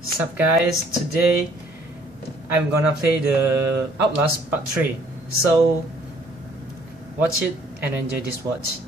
Sup guys, today I'm gonna play the Outlast Part 3. So watch it and enjoy this watch.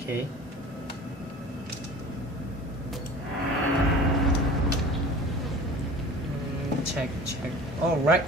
Okay. Mm, check, check. Alright.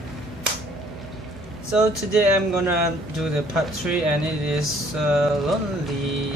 So today I'm gonna do the part 3 and it is uh, lonely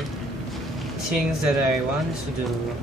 things that I want to do.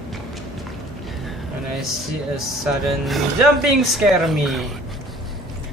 And I see a sudden jumping scare me.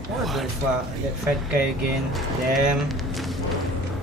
What the fuck? That fat guy again. Damn.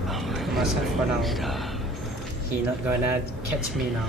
I must have for now. He not gonna catch me now.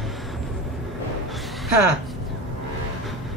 Ha!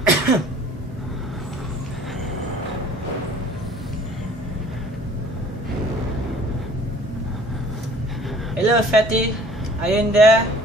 Hello, Fatty. Are you in there?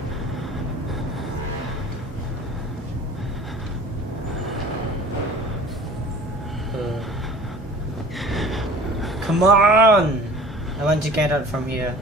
Come on! I want to get out from here.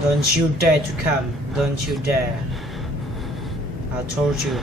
Don't you dare to come. Don't you dare. I told you.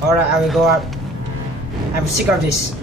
Alright, I will go up. I'm sick of this.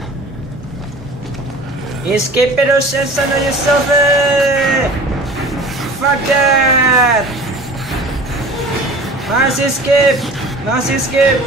Escape it, ocean, son of yourself! Fuck that! Mass escape! Mass escape!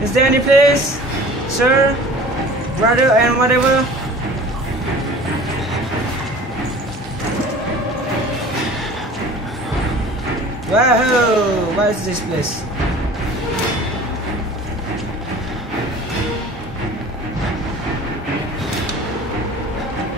Is there any place? Sir? Brother and whatever? Wahoo! What is this place?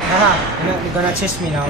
Haha, you're, you're gonna chase me now.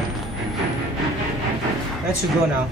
Let's go now.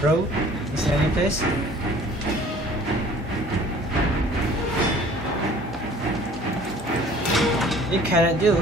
Bro, is there any place? You cannot do.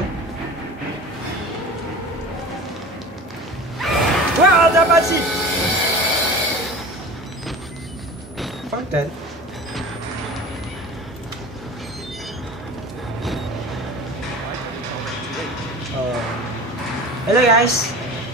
Wow, that much it! Fuck that. Oh. Hello guys,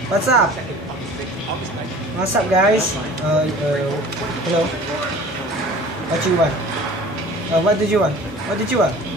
what's up? What's up guys? Uh, uh, hello. What do you want? Uh, what did you want? What did you want?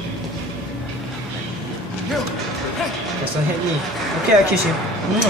Just don't hit me. Okay, I'll kiss you. Mm.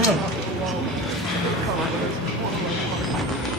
Mm.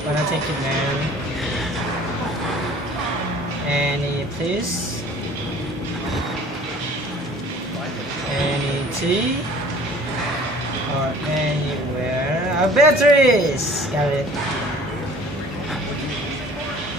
Gonna take it, man. Any, please? Any tea? Or anywhere? Uh, batteries! Got it.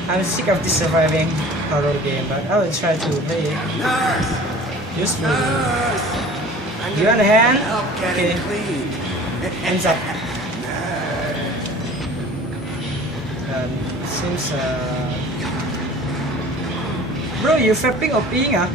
I'm sick of this surviving horror game, but I will try to play it. Use me. You want a hand? Okay. Hands up. Um, since uh... Bro, you fapping or peeing ah?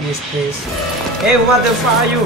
This place. Hey, what the fuck are you?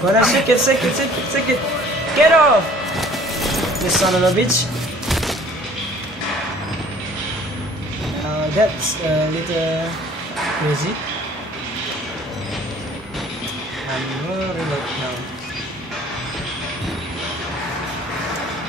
Gonna shake it, shake it, shake it, shake it. Get off! You son of a bitch. That's a little crazy. I'm gonna reload now.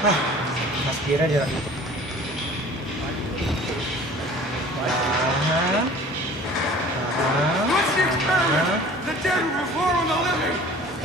Ah, right? Uh-huh. Uh-huh. What's the? Uh-huh. The dead on the living.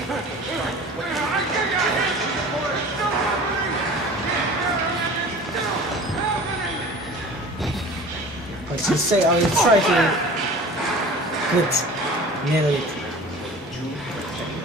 I think I hit for you say? I will try to. Good. Nailed it.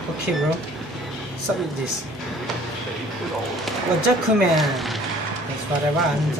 Okay, bro. Up with this? Wajakuman. That's what I want.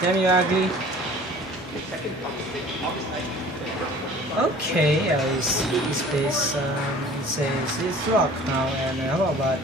Damn you ugly. Okay, I see this place. Um, it says it's rock now, and how about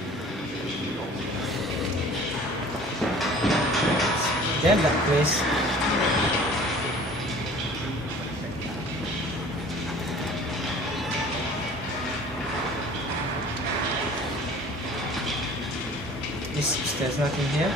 That place. This, there's nothing here. Uh,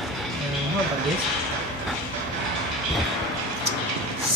how about this?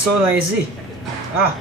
so lazy. Ah.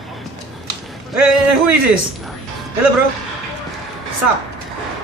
Hey, who is this? Hello, bro. Stop.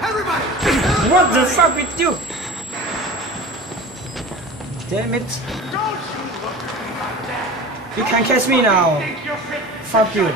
Everybody! What the fuck with you? Damn it. You can't catch me now. Fuck you.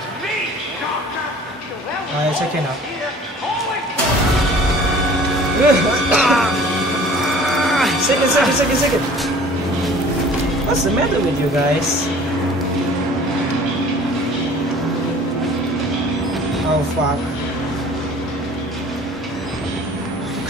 Ah, it's okay now. Second, second, second, second. What's the matter with you guys? Oh fuck.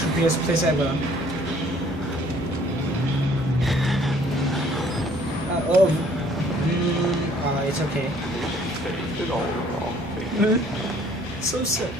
Creepiest place ever. Oh. Mm, uh, it's okay. did all the wrong things. So sad.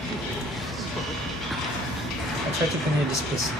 I try to continue this place.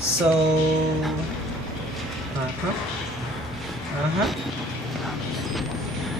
So, uh huh, uh huh,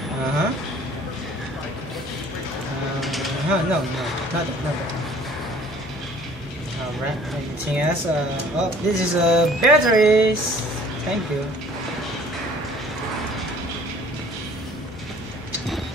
uh huh, uh huh. No, no, not that, not that. Anything else? Uh, oh, this is uh, batteries. Thank you.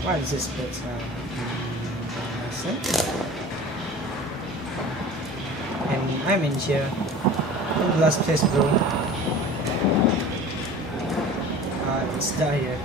What is this bit? Uh, and I'm in here. Last place, bro. Uh, it's down here.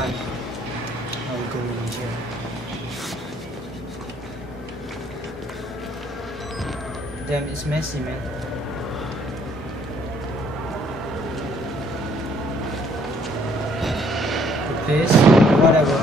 Time I will go in here. Damn, it's messy, man. Place, whatever.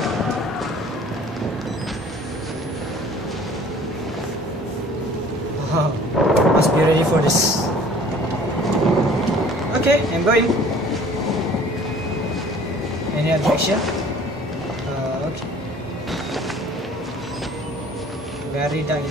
Wow, must be ready for this. Okay, I'm going.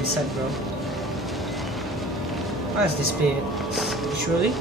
Inside, bro. What is this bit? Surely?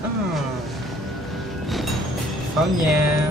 Ah. Found yeah.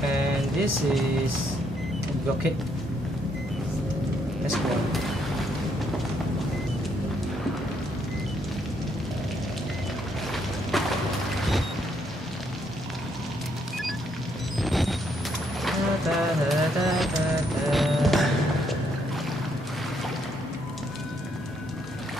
And this is bucket. Let's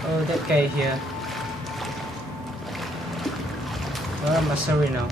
Oh, that guy here. Where am sorry now?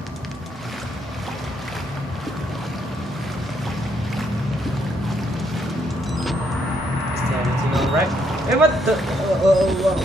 Is there everything alright? Hey, what the? Uh, uh, what,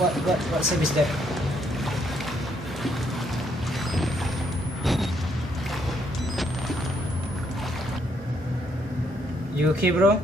what, what, what save is that? You okay, bro?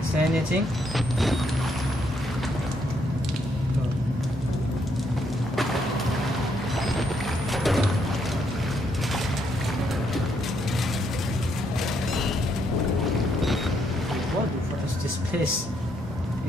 Is there anything?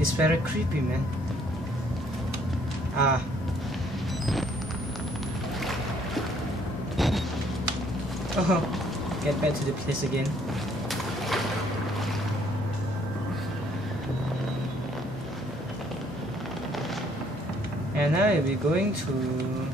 It's very creepy, man. Ah. Oh, get back to the place again. And now we're going to.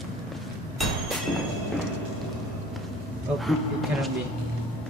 Oh, it cannot be.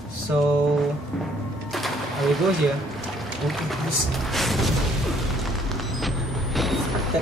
So I will go here. That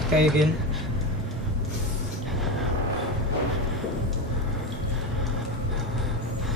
guy again.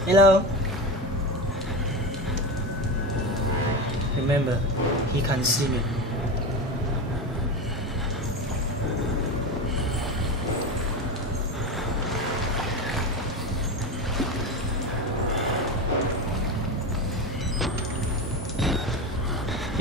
Hello. Remember, he can't see me.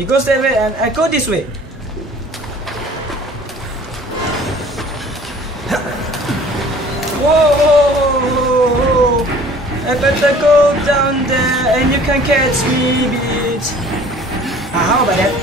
He goes that way and I go this way. whoa, I better go down there and you can catch me, bitch. Ah, how about that?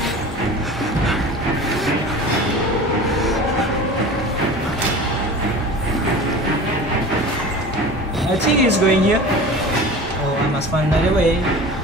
I think he's going here. Oh, I must find another way.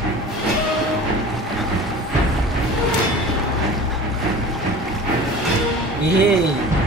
Yay!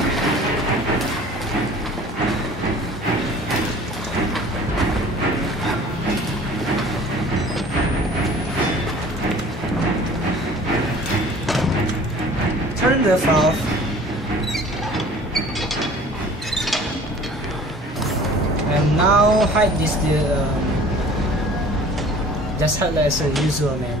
Just hide as a usual man.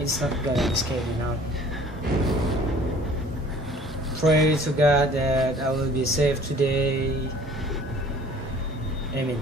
It's not gonna escape me now. Pray to God that I will be safe today. Amen.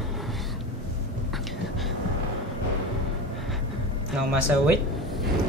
Now must I wait?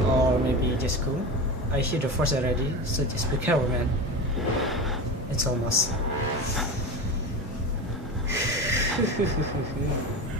Or maybe just go? I hear the force already, so just be careful man. It's almost.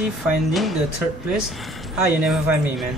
Is finding the third place? Ah, you never find me, man.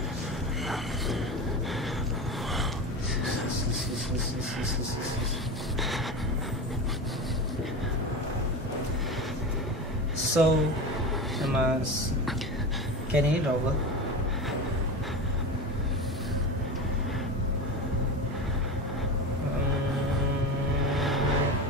So, I must get it over. Um,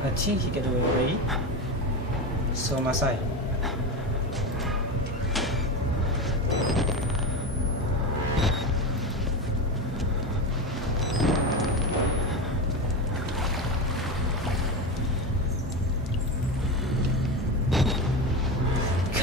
I think he get away. Already. So must I.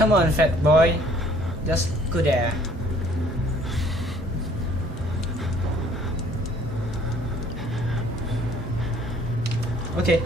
Come on, fat boy. Just go there. Okay.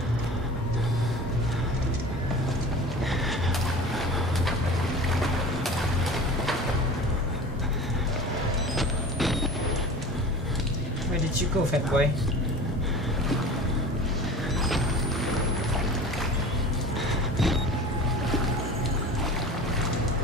Where did you go, fat boy?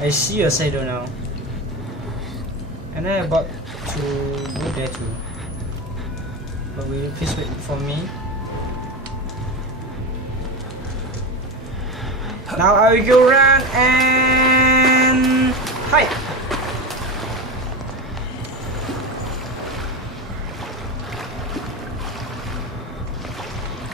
I see your shadow now. And I'm about to go there too. But will you please wait for me? Now I will go run and hide.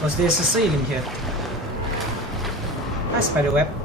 Was there's a ceiling here? Hi spider web.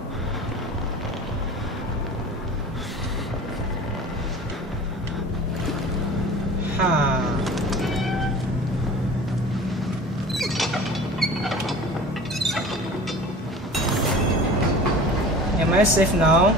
I safe now?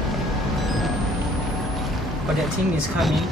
But that thing is coming.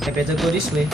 I better go this way.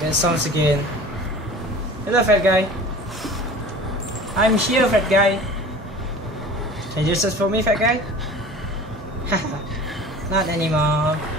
That sounds again. Hello, fat guy. I'm here, fat guy. Can you search for me, fat guy? Not anymore.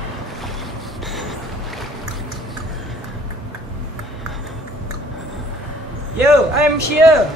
Yo, I'm here.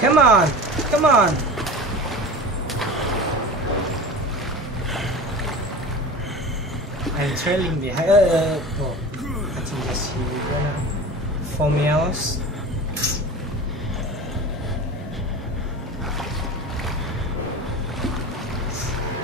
Come on, come on. I'm trailing behind. Uh, uh, oh, I think that's here. Gonna four meals.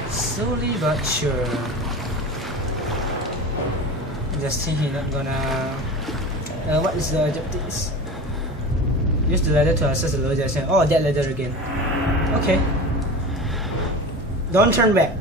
Slowly but sure. Just think he's not gonna. Uh, what is the objectives? Use the ladder to access the lower direction. Oh, that ladder again. Okay. Don't turn back.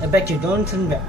I beg you, don't turn back.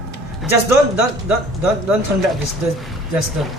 Just don't, don't, don't, don't, don't turn back. Just, just, just don't.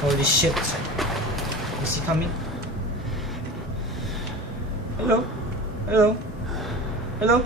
Holy shit! Is he coming? Hello, hello. Hello?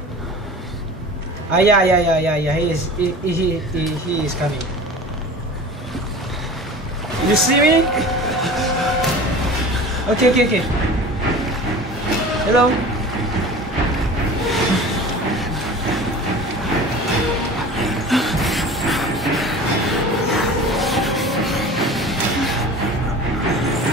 Ah, yeah, yeah, yeah, yeah, yeah. He is, he, he, he, he is coming. You see me? Okay, okay, okay. Hello?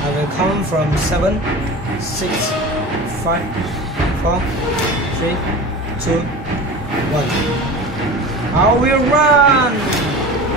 I will count from seven, six, five, four, three, two, one. I will run!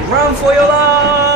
Run for your life!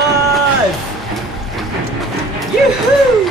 Yoo-hoo!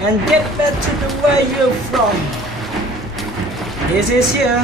And get back to the where you're from. This is here.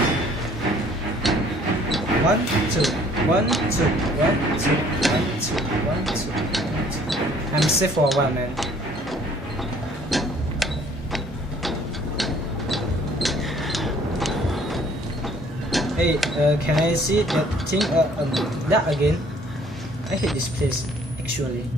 One, two, one, two, one, two, one, two, one, two, one, two. I'm safe for a while, man. Hey, uh, can I see that thing? Uh, um, that again? I hate this place, actually.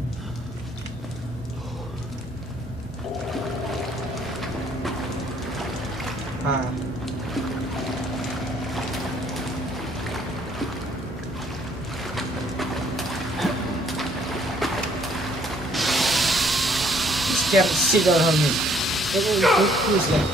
Scared seagull on me. Oh, who's that?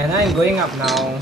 And I'm going up now.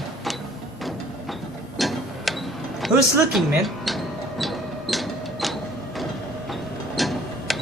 Who's looking, man?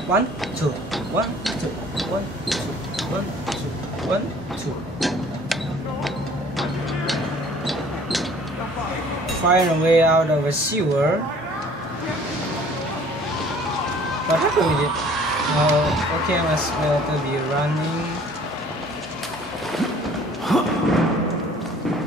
One, two, one, two, one, two, one, two, one, two. Find a way out of a sewer. With it? Oh, okay, I must better be running.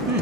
Hmm.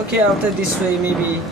okay after this way maybe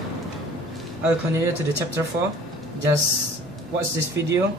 I'll continue to the chapter 4 just watch this video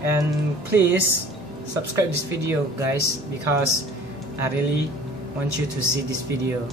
and please subscribe this video guys because I really want you to see this video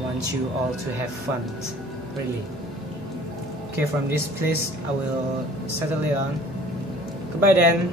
want you all to have fun really okay from this place I will settle it on. Goodbye then.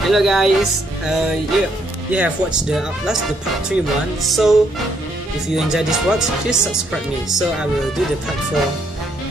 Hello guys, uh, you, you have watched the Outlast, the part 3 one, so if you enjoy this watch, please subscribe me, so I will do the part 4,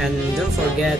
and don't forget,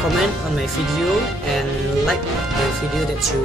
comment on my video, and like the video that you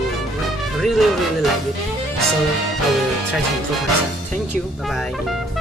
really really like it, so I will try to improve myself. Thank you, bye bye.